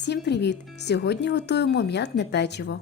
Всім привіт! Сьогодні готуємо м'ятне печиво.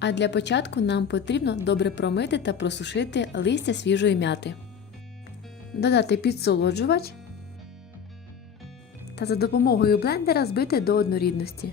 А для початку нам потрібно добре промити та просушити листя свіжої м'яти. Додати підсолоджувач та за допомогою блендера збити до однорідності.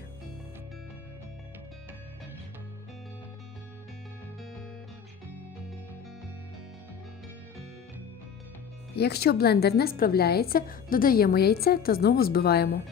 Якщо блендер не справляється, додаємо яйце та знову збиваємо.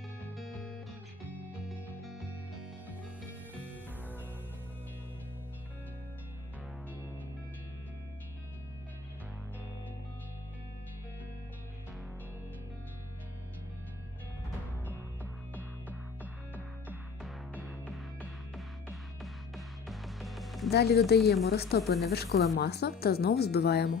Далі додаємо розтоплене вершкове масло та знову збиваємо.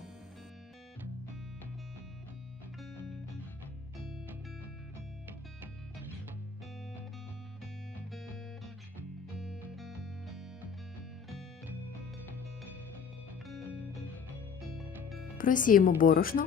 Просіємо борошно.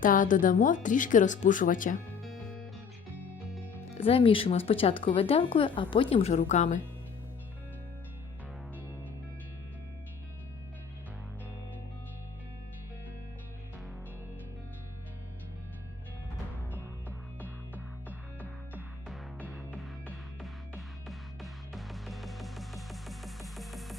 Та додамо трішки розпушувача. Замішуємо спочатку виделкою, а потім вже руками.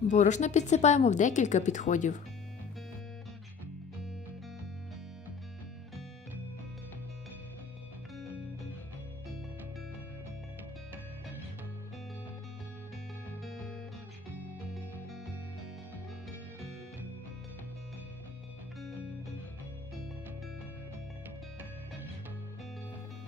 Борошно підсипаємо в декілька підходів.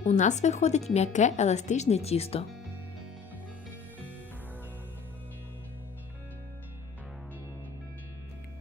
У нас виходить м'яке еластичне тісто.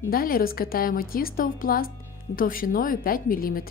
Далі розкатаємо тісто в пласт довщиною 5 мм.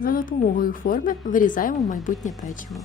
За допомогою форми вирізаємо майбутнє печиво.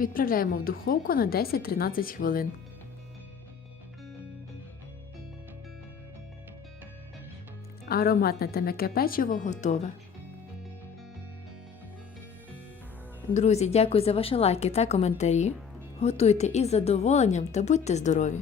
Відправляємо в духовку на 10-13 хвилин. Ароматне та м'яке печиво готове. Друзі, дякую за ваші лайки та коментарі. Готуйте із задоволенням та будьте здорові!